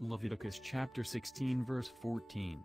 Leviticus chapter 16 verse 14.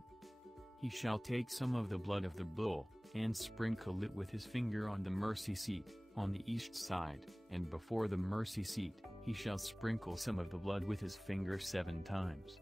He shall take some of the blood of the bull, and sprinkle it with his finger on the mercy seat, on the east side, and before the mercy seat, he shall sprinkle some of the blood with his finger seven times.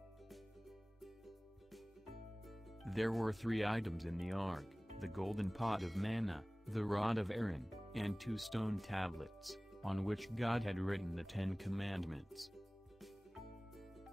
There were three items in the ark, the golden pot of manna, the rod of Aaron, and two stone tablets, on which God had written the Ten Commandments.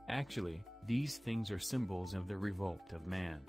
Actually, these things are symbols of the revolt of man.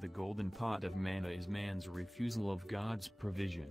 The golden pot of manna is man's refusal of God's provision.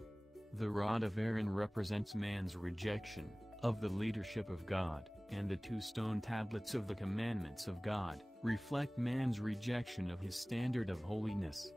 The rod of Aaron represents man's rejection of the leadership of God, and the two stone tablets of the commandments of God reflect man's rejection of his standard of holiness.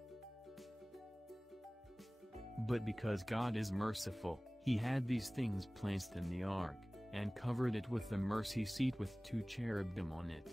But because God is merciful, he had these things placed in the ark, and covered it with the mercy seat with two cherubim on it.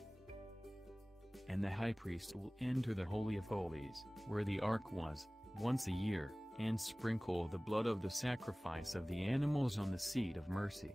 And the high priest will enter the Holy of Holies, where the ark was, once a year, and sprinkle the blood of the sacrifice of the animals on the seat of mercy.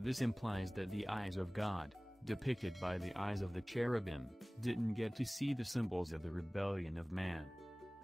This implies that the eyes of God, depicted by the eyes of the cherubim, didn't get to see the symbols of the rebellion of man.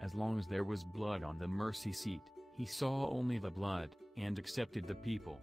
As long as there was blood on the mercy seat, he saw only the blood, and accepted the people.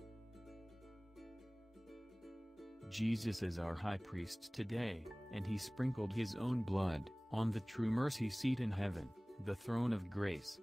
Jesus is our high priest today, and he sprinkled his own blood, on the true mercy seat in heaven, the throne of grace.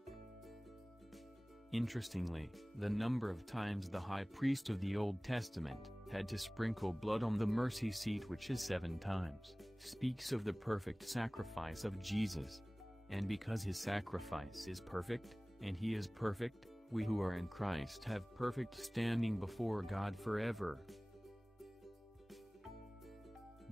Interestingly, the number of times the high priest of the Old Testament had to sprinkle blood on the mercy seat which is seven times, speaks of the perfect sacrifice of Jesus. And because his sacrifice is perfect, and he is perfect, we who are in Christ have perfect standing before God forever.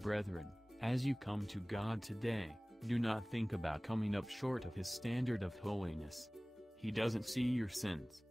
Brethren, as you come to God today, do not think about coming up short of his standard of holiness. He doesn't see your sins.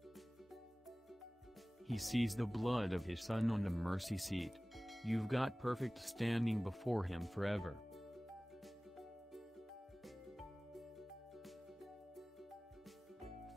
He sees the blood of his son on the mercy seat. You've got perfect standing before him forever.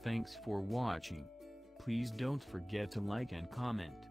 Thanks for watching. Please don't forget to like and comment.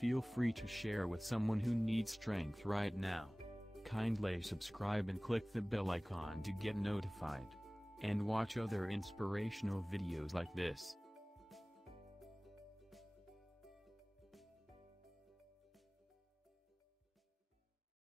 Feel free to share with someone who needs strength right now. Kindly subscribe and click the bell icon to get notified. And watch other inspirational videos like this.